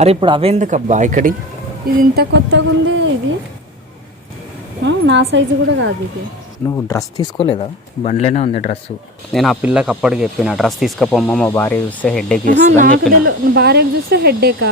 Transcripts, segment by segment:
అరే ఇప్పుడు అవెందుకు అబ్బా ఇక్కడి? ఇది ఇంత కొత్తగా ఉంది ఇది. నా సైజు కూడా కాదు ఇది. నువ్వు డ్రెస్ తీసుకోలేదా? బండ్లోనే ఉంది డ్రెస్ నేను ఆ పిల్లకి అప్పటికి చెప్పిన డ్రెస్ తీసుకపోమ్మా మా భార్య చూస్తే హెడ్ అని చెప్పిన. తెలు- భార్యకు చూస్తే హెడ్ఏకా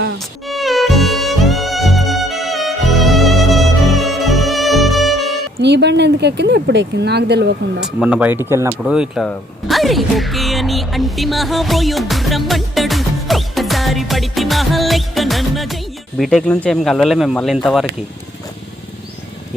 నీ బండి ఎందుకు ఎక్కింది? ఎప్పుడు ఎక్కింది? నాకు తెలియకుండా మొన్న బయటికి వెళ్ళినప్పుడు ఇట్లా అరే ఓకే అని అంటి మహాబోయో గుర్రం అంటాడు. బీటెక్ నుంచి ఏం కలవలే మేము మళ్ళీ ఇంతవరకు.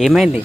ఏమైంది?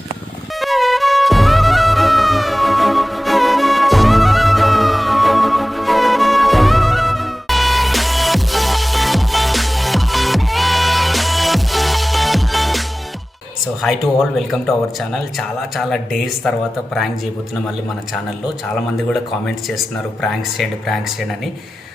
So hi to all welcome to our channel చాలా చాలా డేస్ తర్వాత ప్రాంక్ చేయబోతున్నాం మళ్ళీ మన ఛానల్లో చాలామంది కూడా కామెంట్స్ చేస్తున్నారు ప్రాంక్స్ చేయండి ప్రాంక్స్ చేయండి అని.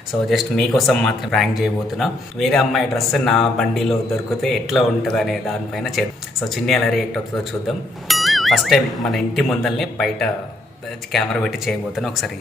సో జస్ట్ మీకోసం మాత్రం ప్రాంక్ చేయబోతున్నా. వేరే అమ్మాయి డ్రెస్ నా బండిలో దొరికితే ఎట్లా ఉంటుంది అనే దానిపైన చేద్దాం. సో చిన్న ఎలా రియాక్ట్ అవుతుందో చూద్దాం. ఫస్ట్ టైం మన ఇంటి ముందల్నే బయట కెమెరా పెట్టి చేయబోతున్నా. ఒకసారి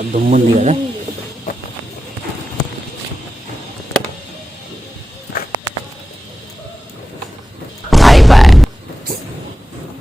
ఆ, దుమ్ముంది కదా.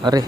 అరే.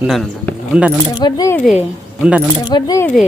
ఉండాను ఉండాను ఉండాను ఉండాను. ఎవరిది ఇది? ఉండాను ఉండాను. ఎవరిది ఇది?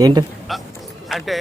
ఏంటి? అంటే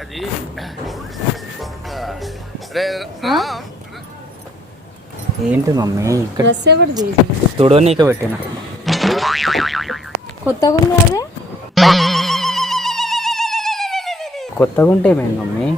అది? ఏంటి మమ్మీ? ఇక్కడ తుడోనీక పెట్టిన. కొత్తగా ఉంది అదే? కొత్తగా ఉంటే ఏమైంది మమ్మీ?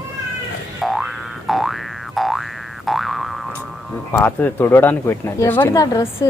పాతది తుడవడానికి పెట్టిన just ఎవరిది ఆ డ్రెస్?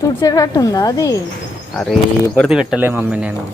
తుడిచేటట్టు ఉందా అది? అరే ఎవరిది పెట్టలే మమ్మీ నేను.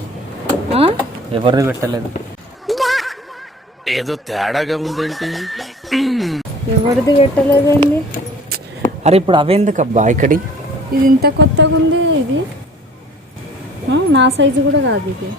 ఆ? ఎవరిది పెట్టలేదు. ఏదో తేడాగా ఉందేంటి? ఎవరిది పెట్టలేదండి? అరే ఇప్పుడు అవెందుకు అబ్బా ఇక్కడి? ఇది ఇంత కొత్తగా ఉంది ఇది? నా సైజు కూడా కాదు ఇది.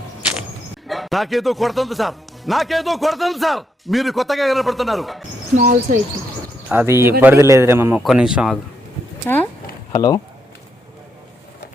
నాకేదో కొడుతుంది సార్. నాకేదో కొడుతుంది సార్. మీరు కొత్తగా కనపడుతున్నారు స్మాల్ సైజు. అది ఎవరిది లేదురే మమ్మీ ఒక్క నిమిషం ఆగు. ఆ? హలో?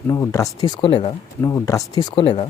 నువ్వు డ్రెస్ తీసుకోలేదా? నువ్వు డ్రెస్ తీసుకోలేదా?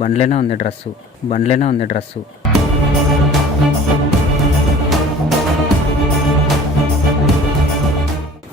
బండ్లోనే ఉంది డ్రెస్సు. బండ్లోనే ఉంది డ్రెస్సు.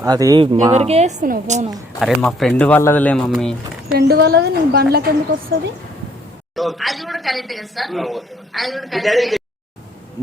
అది మా ఎవరికి వేస్తున్నావు ఫోను? అరే మా ఫ్రెండ్ వాళ్ళదిలే మమ్మీ. ఫ్రెండ్ వాళ్ళది నీకు బండ్లకి ఎందుకు వస్తుంది?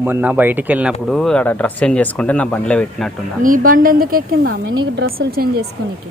మొన్న బయటికి వెళ్ళినప్పుడు ఆడ డ్రెస్ చేంజ్ చేసుకుంటే నా బండిలో పెట్టినట్టున్నా. నీ బండి ఎందుకు ఎక్కిందా ఆమె? నీకు డ్రెస్సులు చేంజ్ చేసుకోనికి.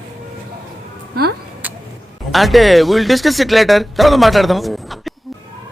ఆ? అంటే విల్ డిస్కస్ ఇట్ లేటర్ తర్వాత మాట్లాడదాం.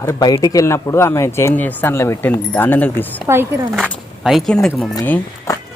అరే బయటికి వెళ్ళినప్పుడు ఆమె చేంజ్ చేస్తే అందులో పెట్టింది. దాన్ని ఎందుకు తీసు పైకి రండి పైకి ఎందుకు మమ్మీ?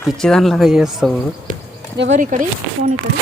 పిచ్చి దానిలాగా చేస్తావు. ఎవరిక్కడి ఫోన్ ఇక్కడి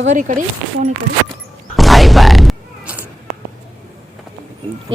ఎవరిక్కడి ఫోన్ ఇక్కడి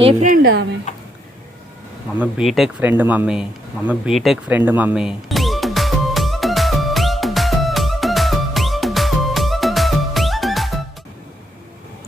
ఏ ఫ్రెండ్ ఆమె? Mummy B Tech friend mummy. Mummy B Tech friend mummy.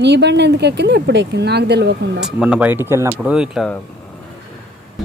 నీ బండి ఎందుకు ఎక్కింది? ఎప్పుడు ఎక్కింది? నాకు తెలియకుండా మొన్న బయటికి వెళ్ళినప్పుడు ఇట్లా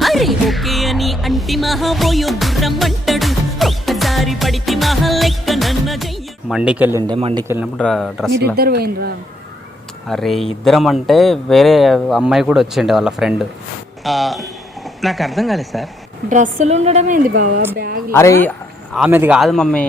అరే ఓకే అని అంటి మహాబోయో గుర్రం అంటాడు. ఒక్కసారి పడితి మహా లెక్క నన్న చెయ్య. మండికి వెళ్ళిండే మండికి వెళ్ళినప్పుడు డ్ర- డ్రెస్లో మీరిద్దరు పోయినరా అరే ఇద్దరం అంటే వేరే అమ్మాయి కూడా వచ్చిండే వాళ్ళ ఫ్రెండ్. నాకు అర్థం కాలేదు సార్. డ్రెస్సులు ఉండడం ఏంది బావా? బ్యాగ్ అరే ఆమెది కాదు మమ్మీ.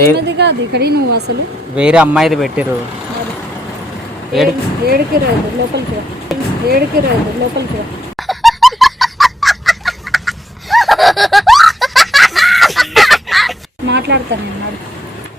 ఏమది కాదు? ఇక్కడి నువ్వు అసలు? వేరే అమ్మాయిది పెట్టిరు ఏడు- ఏడుకి రాదు లోపలికి రా. ఏడుకి రాదు లోపలికి రా.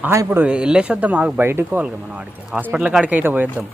ఆ, ఇప్పుడు వెళ్ళేసి వద్దాం మాకు బయటికి పోవాలి మనం వాడికి హాస్పిటల్ కాడికి అయితే పోయేద్దాం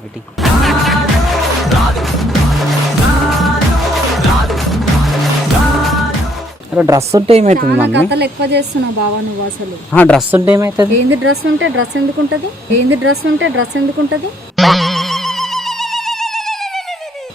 ఇటు డ్రెస్ ఉంటే ఏమవుతుంది చాలా మమ్మీ? కథలు ఎక్కువ చేస్తున్నావు బావా నువ్వు అసలు. ఆ, డ్రెస్ ఉంటే ఏమవుతుంది ఏంది డ్రెస్ ఉంటే డ్రెస్ ఎందుకు ఉంటది ఏంది డ్రెస్ ఉంటే డ్రెస్ ఎందుకు ఉంటది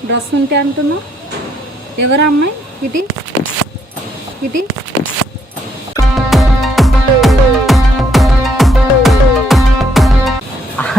డ్రెస్ ఉంటే అంటున్నావు? ఎవరా అమ్మాయి? ఇటీ? ఇటీ?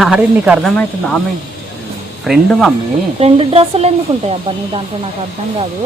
అరే నీకు అర్థమవుతుంది ఆమె ఫ్రెండ్ మమ్మీ రెండు డ్రెస్సులు ఎందుకు ఉంటాయి అబ్బా? నీ దాంట్లో నాకు అర్థం కాదు.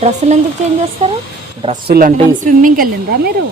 డ్రెస్సులు ఎందుకు చేంజ్ చేస్తారు? డ్రెస్సులు అంటే స్విమ్మింగ్కి వెళ్ళినరా మీరు?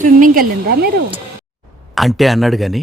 స్విమ్మింగ్కి వెళ్ళినరా మీరు? అంటే అన్నాడు గాని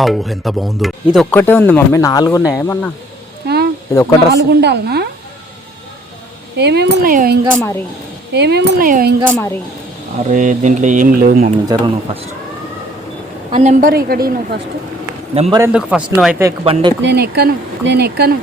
ఆ ఊహ ఎంత బాగుందో. ఇది ఒక్కటే ఉంది మమ్మీ నాలుగు ఉన్నాయి ఏమన్నా? ఇది ఒక్క డ్రెస్. నాలుగు ఉండాలనా? ఏమేమి ఉన్నాయో ఇంకా మరి? ఏమేమి ఉన్నాయో ఇంకా మరి? అరే దీంట్లో ఏం లేవు మమ్మీ జరువు నువ్వు ఫస్ట్ ఆ నెంబర్ ఇక్కడ నువ్వు ఫస్ట్. నెంబర్ ఎందుకు ఫస్ట్? నువ్వు అయితే బండి నేను ఎక్కను నేను ఎక్కను.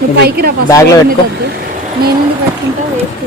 నువ్వు పైకి రా ఫస్ట్ బ్యాగ్లో పెట్టుకో. నేను పెట్టుకుంటా? వేస్ట్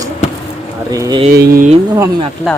అరే ఏంది మమ్మీ అట్లా?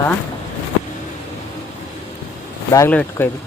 బ్యాగ్లో పెట్టుకో ఇది.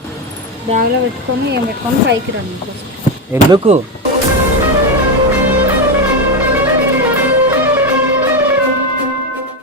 బ్యాగ్లో పెట్టుకొని ఏం పెట్టుకొని పైకి రా నువ్వు ఎందుకు?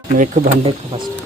నువ్వు ఎక్కువ బండి ఎక్కువ ఫస్ట్.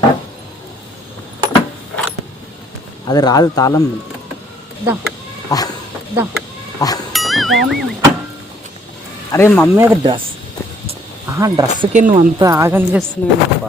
అది రాదు తాళం. అరే మమ్మీ అది డ్రెస్. ఆహా డ్రెస్కి నువ్వు అంత ఆగం చేస్తున్నావు తప్ప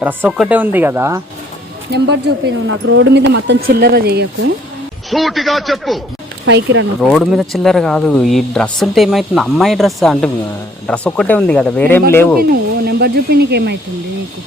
డ్రెస్ ఒక్కటే ఉంది కదా? నెంబర్ చూపి నువ్వు నాకు రోడ్డు మీద మొత్తం చిల్లర చేయకు సూటిగా చెప్పు. పైకి రా నువ్వు. రోడ్డు మీద చిల్లర కాదు ఈ డ్రెస్ ఉంటే ఏమైతుంది? అమ్మాయి డ్రెస్ అంటే డ్రెస్ ఒక్కటే ఉంది కదా వేరేం లేవు. నువ్వు నెంబర్ చూపి నీకు ఏమైతుంది నీకు?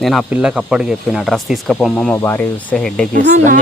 నేను ఆ పిల్లకి అప్పటికి చెప్పిన డ్రెస్ తీసుకుపోమ్మా మా భార్య చూస్తే హెడ్ అని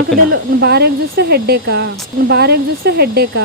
చెప్పిన. నువ్వు భార్యకు చూస్తే హెడ్ఏకా నువ్వు భార్యకు చూస్తే హెడ్ఏకా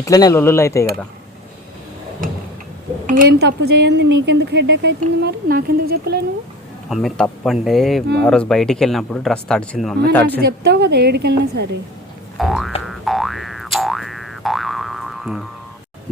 ఇట్లనే లొల్లులు అవుతాయి కదా. నువ్వేం తప్పు చేయండి నీకెందుకు హెడ్ఏక్ అవుతుంది మరి? నాకెందుకు చెప్పలే నువ్వు? మమ్మీ తప్పండే ఆ రోజు బయటికి వెళ్ళినప్పుడు డ్రెస్ తడిచింది మమ్మీ నాకు తడిచింది చెప్తావు కదా ఏడికెళ్ళినా సరే.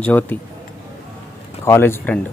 Jyoti college friend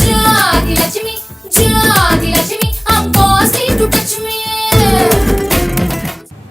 Jyoti Lakshmi, Jyoti Lakshmi, I'm bossy to touch me.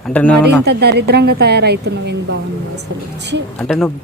అంటే మరి నువ్వు ఇంత దరిద్రంగా తయారవుతున్నావు ఏంది నువ్వు అసలు ఛీ. అంటే నువ్వు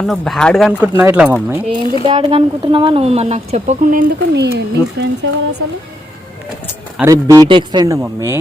నువ్వు బ్యాడ్గా అనుకుంటున్నావు ఇట్లా మమ్మీ? ఏంది బ్యాడ్గా అనుకుంటున్నావా నువ్వు? మరి నాకు చెప్పకుండా ఎందుకు? నీ నీ ఫ్రెండ్స్ ఎవరు అసలు? అరే బీటెక్ ఫ్రెండ్ మమ్మీ.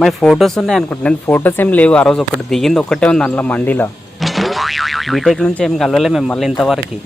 మరి ఫొటోస్ ఉన్నాయి అనుకుంటున్నాను ఫొటోస్ ఏం లేవు. ఆ రోజు ఒకటి దిగింది ఒక్కటే ఉంది అందులో మండీలో. బీటెక్ నుంచి ఏం కలవలే మేము మళ్ళీ ఇంతవరకు.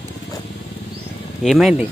ఏమైంది?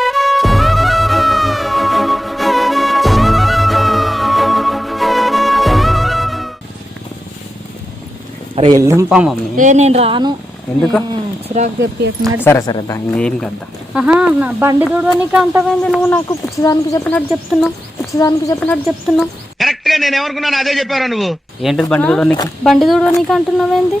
అరే వెళ్దాం పా మమ్మీ. ఏ నేను రాను. ఎందుకు? చిరాకు తెప్పియకున్నాడు సరే సరే దా ఇంకేం కదా ఆహా నా బండి దూడడానికి అంటావేంది నువ్వు? నాకు పిచ్చిదానికి చెప్పినట్టు చెప్తున్నావు. పిచ్చిదానికి చెప్పినట్టు చెప్తున్నావు. కరెక్ట్గా నేను ఏమనుకున్నాను అదే చెప్పారా నువ్వు? ఏంటిది బండి చూడడానికి బండి దూడడానికి అంటున్నావేంది?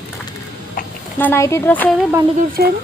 నా నైటీ డ్రెస్ ఏది? బండి తుడిచేది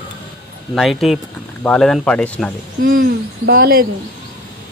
నైట్ బాగాలేదని పడేసినది. బాగాలేదు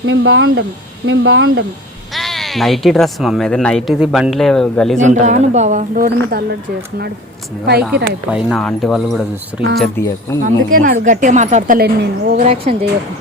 మేము బాగుండం మేము బాగుండం నైటీ డ్రెస్ మమ్మీ అది నైటీది బండ్లే గలీజ్ ఉంటుంది రాను బావా రోడ్డు మీద అల్లరి చేస్తున్నాడు. పైకి. పైన ఆంటీ వాళ్ళు కూడా చూస్తారు ఇజ్జత్ తీయకు అందుకే నాడు గట్టిగా మాట్లాడతలేను నేను ఓవర్ యాక్షన్ చేయకు.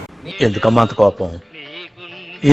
ఎందుకమ్మా అంత కోపం?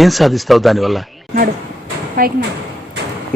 ఏం సాధిస్తావు దానివల్ల? నడు పైకి నాడు.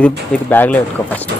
ఇది ఇది బ్యాగ్లో పెట్టుకో ఫస్ట్.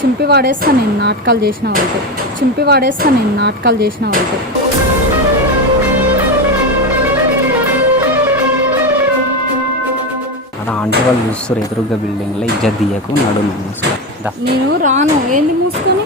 చింపి వాడేస్తా నేను నాటకాలు చేసిన వాళ్ళతో. చింపి వాడేస్తా నేను నాటకాలు చేసిన వాళ్ళతో. అక్కడ ఆంటీ వాళ్ళు చూస్తారు ఎదురుగా బిల్డింగ్లో ఇజ్జత్ తీయకు నడు. నేను రాను ఏంది మూసుకొని?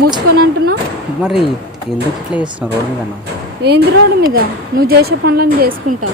మూసుకొని అంటున్నా మరి ఎందుకు ఇట్లా చేస్తున్నావు రోడ్డు మీద? ఏంది రోడ్డు మీద? నువ్వు చేసే పనులను చేసుకుంటా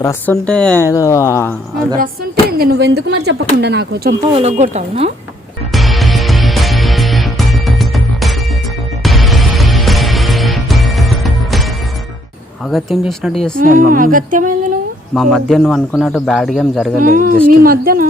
డ్రెస్ ఉంటే ఏదో డ్రెస్ ఉంటే ఏంది? నువ్వు ఎందుకు మరి చెప్పకుండా నాకు? చంప ఒలగొట్టావునా అగత్యం చేసినట్టు చేస్తున్నాను అగత్యమైంది మా మధ్య నువ్వు అనుకున్నట్టు బ్యాడ్ గేమ్ జరగలేదు జస్ట్ మీ మధ్యన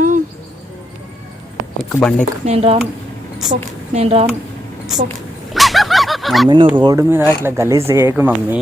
ఎక్కువ బండి ఎక్కు. నేను రాను. పో, నేను రాను. పో. మమ్మీ నువ్వు రోడ్డు మీద ఇట్లా గలీజ్ చేయకు మమ్మీ.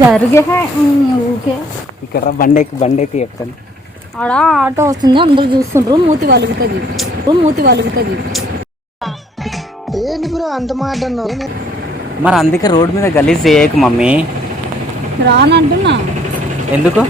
జరిగే ఉమ్, ఊకే ఇక్కడ రా, బండి ఎక్కు బండి ఎక్కు చెప్తాను. ఆడ ఆటో వస్తుంది అందరూ చూస్తుండ్రు మూతి వలుగుతుంది. మూతి వలుగుతుంది. మరి అందుకే రోడ్డు మీద గలీజ్ చేయకు మమ్మీ. రానంటున్నా. ఎందుకు?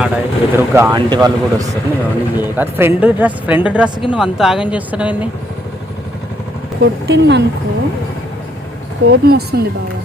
ఆడ ఎదురుగా ఆంటీ వాళ్ళు కూడా వస్తారు. అది ఫ్రెండ్ డ్రెస్ ఫ్రెండ్ డ్రెస్కి నువ్వు అంత ఆగం చేస్తున్నావు ఏంది? కొట్టింది అనుకో కోపం వస్తుంది బాగా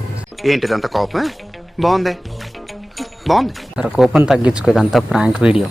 ఏంటిదంత కోపం బాగుంది. బాగుంది. సరే కోపం తగ్గించుకో ఇదంతా ప్రాంక్ వీడియో.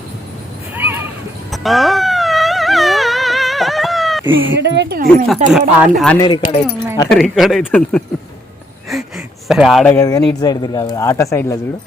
ఆనే రికార్డ్ అవుతుంది రికార్డ్ అవుతుంది సరే ఆడ కదా కానీ ఇటు సైడ్ తిరగాలి. ఆటో సైడ్లో చూడు.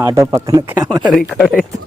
ఆటో పక్కన కెమెరా రికార్డ్ అవుతుంది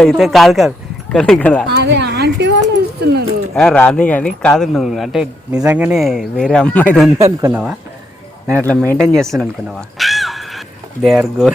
అయితే కాదు కాదు. ఇక్కడ ఇక్కడ. రా. అదే ఆంటీ వాళ్ళు వస్తున్నారు ఆ, రాని కానీ కాదు నువ్వు. అంటే నిజంగానే వేరే అమ్మాయి ఉంది అనుకున్నావా? నేను అట్లా మెయింటైన్ చేస్తాను అనుకున్నావా? దే ఆర్ గో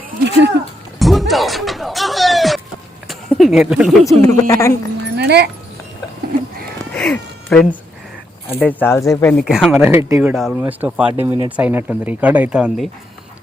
ఫ్రెండ్స్ అంటే చాలాసేపు అయింది కెమెరా పెట్టి కూడా ఆల్మోస్ట్ ఫార్టీ మినిట్స్ అయినట్టుంది రికార్డ్ అవుతా ఉంది.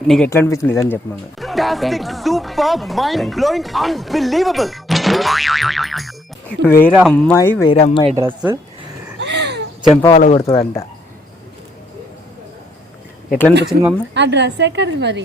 నీకు ఎట్లా అనిపించింది నిజం చెప్పు మమ్మీ వేరే అమ్మాయి వేరే అమ్మాయి డ్రెస్ చెంప వాళ్ళ కొడుతుందంట. ఎట్లా అనిపించింది మమ్మీ? ఆ డ్రెస్ ఎక్కడిది మరి?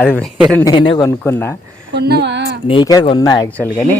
అది వేరే నేనే కొనుక్కున్నా. కొన్నావా? నీకే కొన్నా యాక్చువల్ కానీ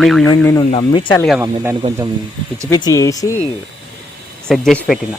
నేను నేను నేను నమ్మించాలి కదా మమ్మీ దాన్ని కొంచెం పిచ్చి పిచ్చి చేసి సెట్ చేసి పెట్టిన.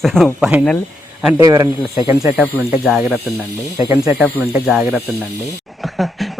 సో ఫైనల్ అంటే ఎవరైనా ఇట్లా సెకండ్ సెటప్లు ఉంటే జాగ్రత్త ఉండండి. సెకండ్ సెటప్లు ఉంటే జాగ్రత్త ఉండండి.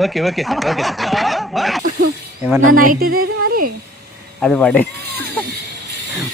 ఓకే ఓకే ఓకే ఏమన్నా నా నైట్ ఇదేది మరి? అది పడే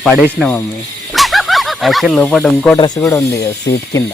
పడేసిన మమ్మీ. యాక్చువల్ లోపల ఇంకో డ్రెస్ కూడా ఉంది సీట్ కింద.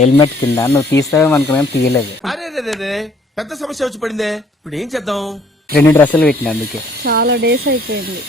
హెల్మెట్ కింద. నువ్వు తీయలేదు. రే, రే, రే. పెద్ద సమస్య వచ్చి పడిందే. ఇప్పుడు ఏం చేద్దాం? రెండు డ్రెస్సులు పెట్టిన అందుకే. చాలా డేస్ అయిపోయింది.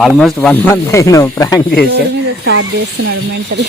ఆల్మోస్ట్ వన్ మంత్ అయిన ప్రాంక్ చేసే. స్టార్ట్ చేస్తున్నాడు మెంటల్.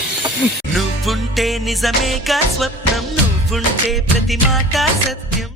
నువ్వుంటే నిజమేగా స్వప్నం నువ్వుంటే ప్రతి మాట సత్యం.